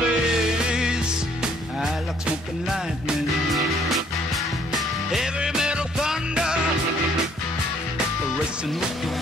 face. Ah, I like smoking lightning. Heavy metal thunder, racing with you.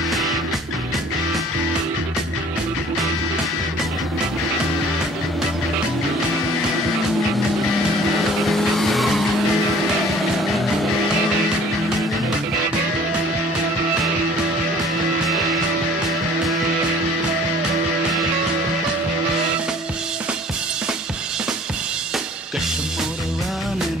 Get your motor running.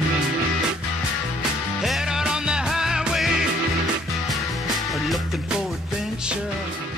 Head out on the highway. Looking for adventure.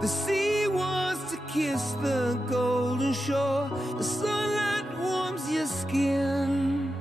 The sea wants to kiss the golden shore. The sunlight warms your skin.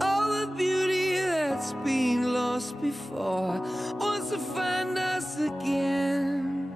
All the beauty that's been lost before wants to find us again.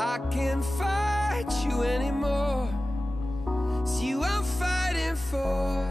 I can't fight you anymore. It's you I'm fighting for.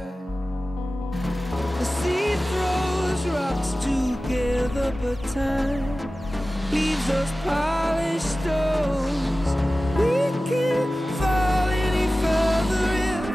The sea throws rocks together, but time us polished stones. We can't fall any further if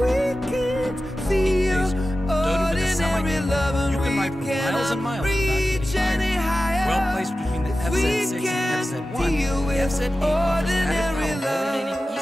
we can't feel Don't even sound like ordinary love, and You can write we cannot reach any higher. Well placed between the if we FZ6 and can't FZ1. deal The with FZ8 offers added ordinary power, eliminating